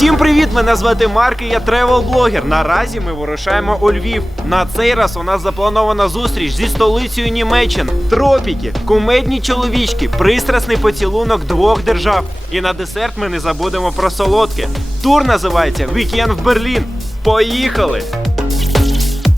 Усім привіт! Мене звати Марк і я тревел-блогер. Наразі ми вирушаємо у Львів. На цей раз у нас запланована зустріч зі столицею Німеччини. Тропіки, кумедні чоловічки, пристрасний поцілунок двох держав. І на десерт ми не забудемо про солодке. Тур називається Вікенд в Берлін. Поїхали!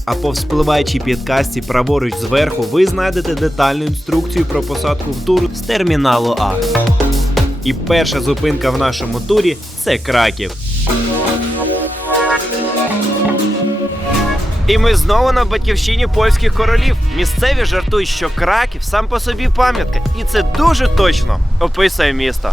А по вспливаючій підкасті праворуч зверху ви знайдете детальну інструкцію про посадку в тур з терміналу А. І перша зупинка в нашому турі це Краків. І ми знову на батьківщині польських королів. Місцеві жартують, що Краків сам по собі пам'ятка, і це дуже точно описує місто.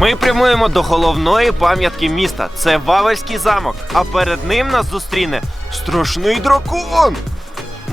Ми прямуємо до головної пам'ятки міста. Це Вавельський замок. А перед ним нас зустріне страшний дракон.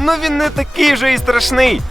Ну він не такий вже і страшний.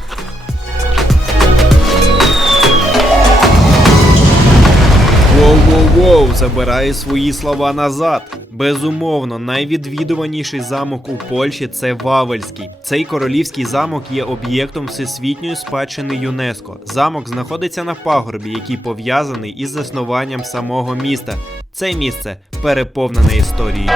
Воу-воу-воу, забираю свої слова назад. Безумовно, найвідвідуваніший замок у Польщі це Вавельський. Цей королівський замок є об'єктом всесвітньої спадщини ЮНЕСКО. Замок знаходиться на пагорбі, який пов'язаний із заснуванням самого міста. Це місце переповнене історією.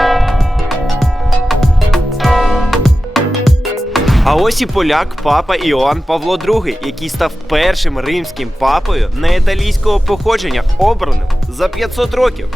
А ось і поляк папа Іоанн Павло II, який став першим римським папою неіталійського походження, обраним за 500 років.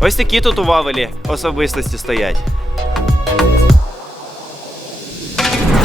Ось такі тут у Вавелі особистості стоять.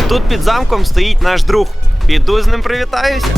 Тут під замком стоїть наш друг. Піду з ним привітаюся.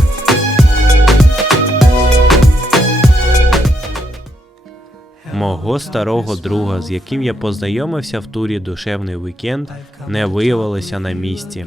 Мого старого друга, з яким я познайомився в турі Душевний вікенд, не виявилося на місці.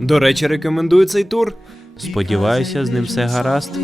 До речі, рекомендую цей тур. Сподіваюся, з ним все гаразд.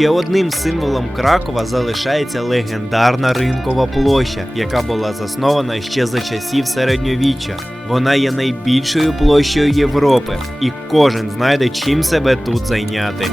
Ще одним символом Кракова залишається легендарна ринкова площа, яка була заснована ще за часів середньовіччя. Вона є найбільшою площею Європи, і кожен знайде чим себе тут зайняти.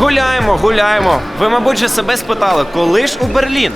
Гуляємо, гуляємо. Ви, мабуть, же себе спитали, коли ж у Берлін?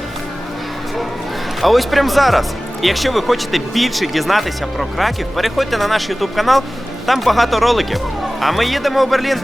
А ось прямо зараз. Якщо ви хочете більше дізнатися про Краків, переходьте на наш YouTube канал, там багато роликів. А ми їдемо у Берлін.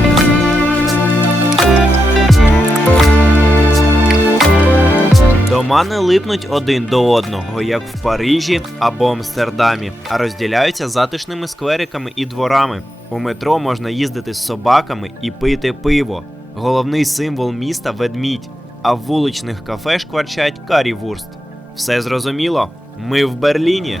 Дома липнуть один до одного, як в Парижі або Амстердамі, а розділяються затишними сквериками і дворами. У метро можна їздити з собаками і пити пиво. Головний символ міста ведмідь, а в вуличних кафе шкварчать карівурст. Все зрозуміло? Ми в Берліні.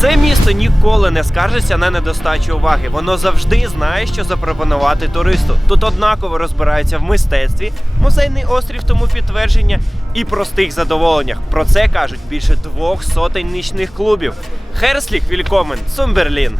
Це місто ніколи не скаржиться на недостачу уваги. Воно завжди знає, що запропонувати туристу. Тут однаково розбирається в мистецтві, музейний острів тому підтвердження і простих задоволеннях. Про це кажуть більше двох сотень нічних клубів. Херсліх Вількомен, Сумберлін.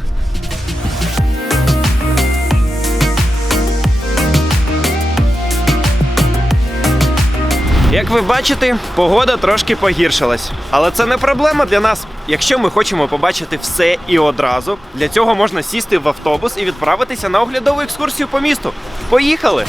Як ви бачите, погода трошки погіршилась. Але це не проблема для нас. Якщо ми хочемо побачити все і одразу, для цього можна сісти в автобус і відправитися на оглядову екскурсію по місту. Поїхали!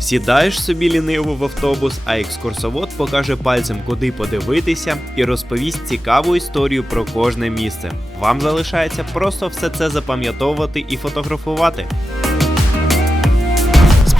Сідаєш собі ліниво в автобус, а екскурсовод покаже пальцем, куди подивитися, і розповість цікаву історію про кожне місце. Вам залишається просто все це запам'ятовувати і фотографувати.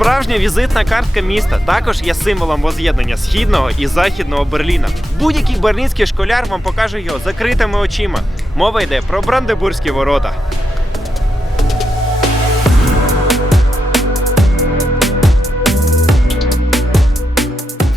Справжня візитна картка міста також є символом воз'єднання східного і західного Берліна. Будь-який берлінський школяр вам покаже його закритими очима. Мова йде про Брандебурзькі ворота.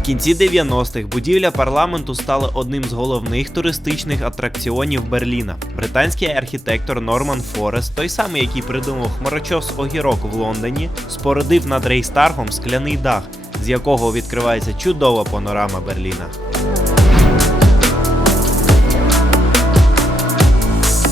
Кінці 90-х будівля парламенту стала одним з головних туристичних атракціонів Берліна. Британський архітектор Норман Форест, той самий, який придумав хмарочос огірок в Лондоні, спорудив над Рейхстаргом скляний дах, з якого відкривається чудова панорама Берліна.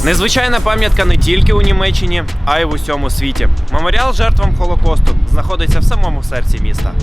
Незвичайна пам'ятка не тільки у Німеччині, а й в усьому світі. Меморіал жертвам Холокосту знаходиться в самому серці міста.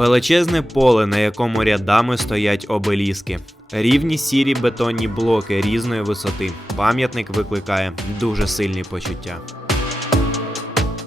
Величезне поле, на якому рядами стоять обеліски. Рівні сірі бетонні блоки різної висоти. Пам'ятник викликає дуже сильні почуття.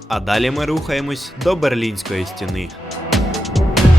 А далі ми рухаємось до Берлінської стіни.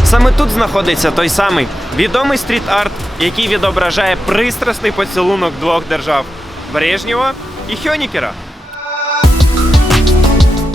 Саме тут знаходиться той самий відомий стріт-арт, який відображає пристрасний поцілунок двох держав Брежнєва і Хьонікера.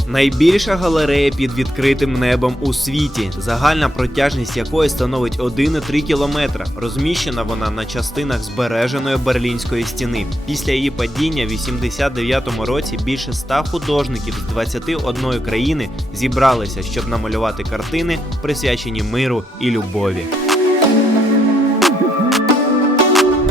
Найбільша галерея під відкритим небом у світі, загальна протяжність якої становить 1,3 кілометра. Розміщена вона на частинах збереженої берлінської стіни. Після її падіння в 89-му році більше 100 художників з 21 країни зібралися, щоб намалювати картини, присвячені миру і любові.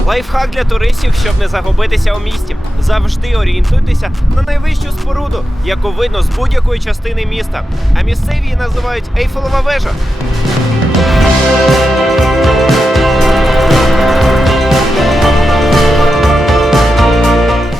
Лайфхак для туристів, щоб не загубитися у місті. Завжди орієнтуйтеся на найвищу споруду, яку видно з будь-якої частини міста. А місцеві її називають Ейфелева вежа.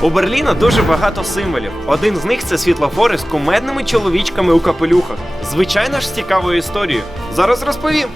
У Берліна дуже багато символів. Один з них це світлофори з кумедними чоловічками у капелюхах. Звичайно ж з цікавою історією. Зараз розповім.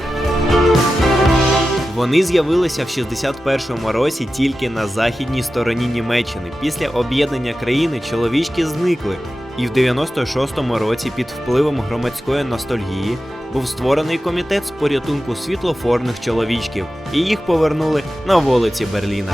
Вони з'явилися в 61-му році тільки на західній стороні Німеччини. Після об'єднання країни чоловічки зникли. І в 96-му році під впливом громадської ностальгії був створений комітет з порятунку світлофорних чоловічків, і їх повернули на вулиці Берліна.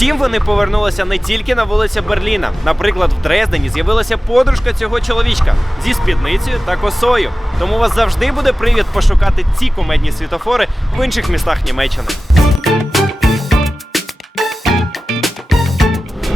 Втім, вони повернулися не тільки на вулиці Берліна. Наприклад, в Дрездені з'явилася подружка цього чоловічка зі спідницею та косою. Тому у вас завжди буде привід пошукати ці кумедні світофори в інших містах Німеччини.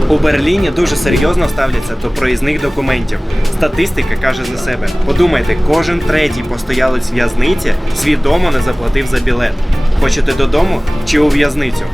У Берліні дуже серйозно ставляться до проїзних документів. Статистика каже за себе: подумайте, кожен третій постоялець в'язниці свідомо не заплатив за білет. Хочете додому чи у в'язницю?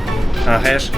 Аге ж.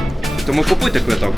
Тому купуйте квиток.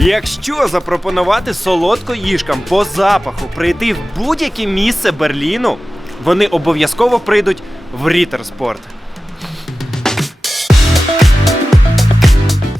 Якщо запропонувати солодкоїжкам по запаху прийти в будь-яке місце Берліну, вони обов'язково прийдуть в Рітерспорт.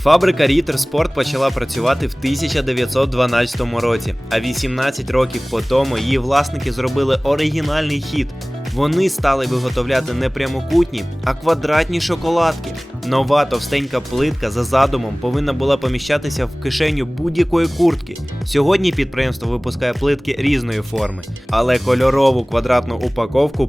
Фабрика Рітер Спорт почала працювати в 1912 році, а 18 років по тому її власники зробили оригінальний хід. Вони стали виготовляти не прямокутні, а квадратні шоколадки. Нова товстенька плитка за задумом повинна була поміщатися в кишеню будь-якої куртки. Сьогодні підприємство випускає плитки різної форми, але кольорову квадратну упаковку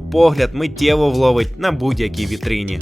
погляд миттєво вловить на будь-якій вітрині.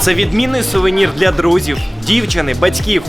Це відмінний сувенір для друзів, дівчини, батьків.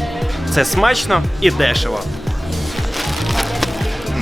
Це смачно і дешево.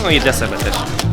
Ну і для себе теж.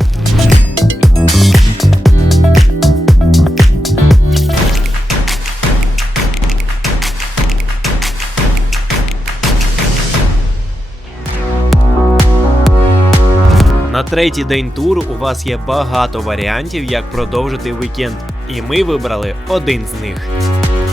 Третій день туру у вас є багато варіантів, як продовжити вікенд. І ми вибрали один з них.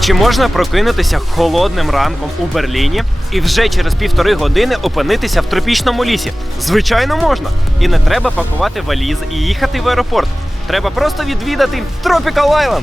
Чи можна прокинутися холодним ранком у Берліні і вже через півтори години опинитися в тропічному лісі? Звичайно, можна. І не треба пакувати валізи і їхати в аеропорт. Треба просто відвідати Tropical Island.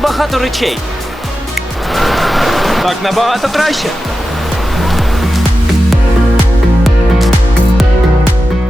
Забагато речей. Так набагато краще.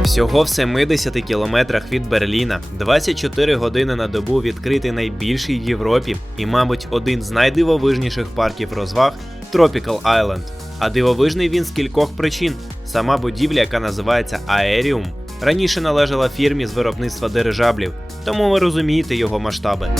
Всього в 70 кілометрах від Берліна, 24 години на добу відкритий найбільший в Європі і, мабуть, один з найдивовижніших парків розваг Tropical Island. А дивовижний він з кількох причин. Сама будівля, яка називається Аеріум, раніше належала фірмі з виробництва дирижаблів, тому ви розумієте його масштаби.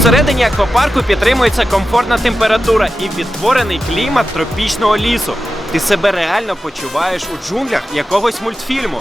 Усередині аквапарку підтримується комфортна температура і відтворений клімат тропічного лісу. Ти себе реально почуваєш у джунглях якогось мультфільму.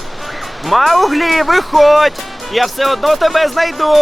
Мауглі, виходь! Я все одно тебе знайду.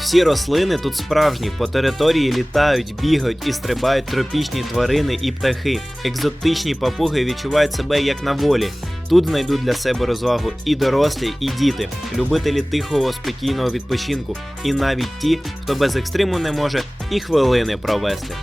Всі рослини тут справжні, по території літають, бігають і стрибають тропічні тварини і птахи. Екзотичні папуги відчувають себе як на волі. Тут знайдуть для себе розвагу і дорослі, і діти, любителі тихого спокійного відпочинку, і навіть ті, хто без екстриму не може і хвилини провести.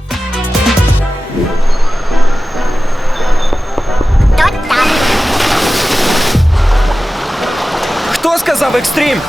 Хто сказав екстрім?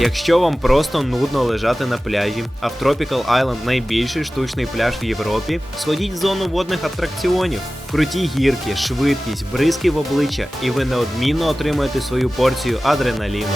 Якщо вам просто нудно лежати на пляжі, а в Tropical Island найбільший штучний пляж в Європі, сходіть в зону водних атракціонів. Круті гірки, швидкість, бризки в обличчя, і ви неодмінно отримаєте свою порцію адреналіну.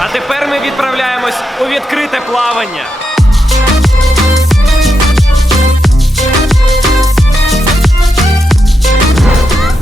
А тепер ми відправляємось у відкрите плавання.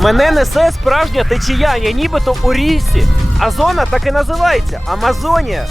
Мене несе справжня течія, я нібито у річці. А зона так і називається Амазонія.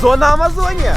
Зона Амазонія.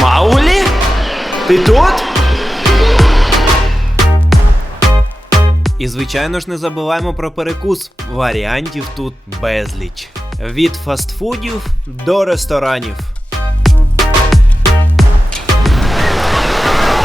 Маулі? Ти тут? І звичайно ж не забуваємо про перекус. Варіантів тут безліч. Від фастфудів до ресторанів.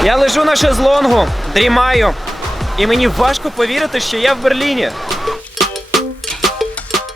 Я лежу на шезлонгу, дрімаю. І мені важко повірити, що я в Берліні.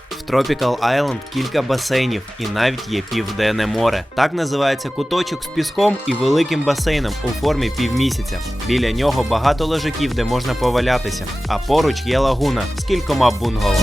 В Tropical Island кілька басейнів і навіть є південне море. Так називається куточок з піском і великим басейном у формі півмісяця. Біля нього багато лежаків, де можна повалятися, а поруч є лагуна з кількома бунгало.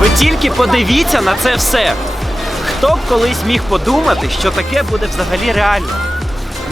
Ви тільки подивіться на це все. Хто б колись міг подумати, що таке буде взагалі реально?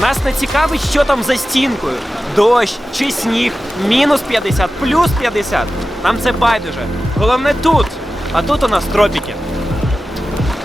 Нас не цікавить, що там за стінкою. Дощ чи сніг, мінус 50, плюс 50. Нам це байдуже. Головне тут. А тут у нас тропіки.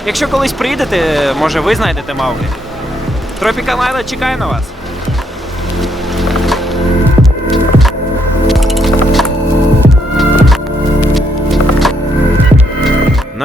Якщо колись прийдете, може ви знайдете Мауглі. Тропіка Лайла чекає на вас.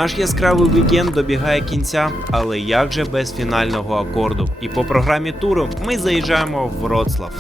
Наш яскравий вікенд добігає кінця, але як же без фінального акорду? І по програмі туру ми заїжджаємо в Вроцлав.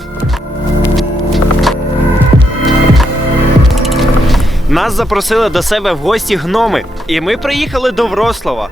Нас запросили до себе в гості гноми, і ми приїхали до Вроцлава.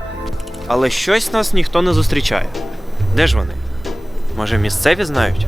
Але щось нас ніхто не зустрічає. Де ж вони? Може, місцеві знають?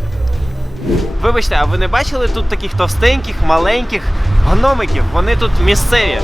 Вибачте, а ви не бачили тут таких товстеньких, маленьких гномиків? Вони тут місцеві.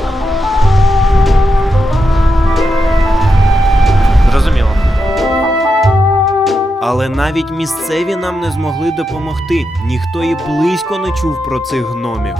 Але навіть місцеві нам не змогли допомогти. Ніхто і близько не чув про цих гномів.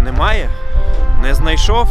Немає? Не знайшов?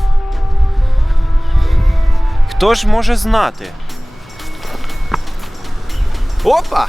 Хто ж може знати? Опа!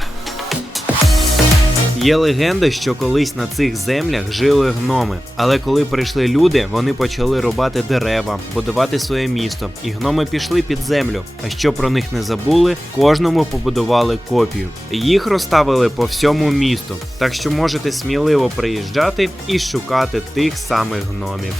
Є легенда, що колись на цих землях жили гноми, але коли прийшли люди, вони почали рубати дерева, будувати своє місто, і гноми пішли під землю. А що про них не забули, кожному побудували копію. Їх розставили по всьому місту, так що можете сміливо приїжджати і шукати тих самих гномів.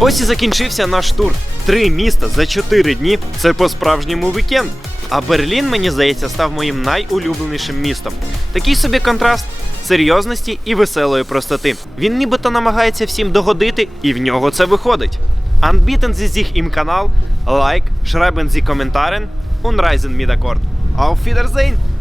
Ось і закінчився наш тур. Три міста за чотири дні це по-справжньому вікенд. А Берлін, мені здається, став моїм найулюбленішим містом. Такий собі контраст серйозності і веселої простоти. Він нібито намагається всім догодити, і в нього це виходить. Anbieten Sie sich im Kanal, Like, schreiben Sie Kommentaren und reisen mit Akkord. Auf Wiedersehen!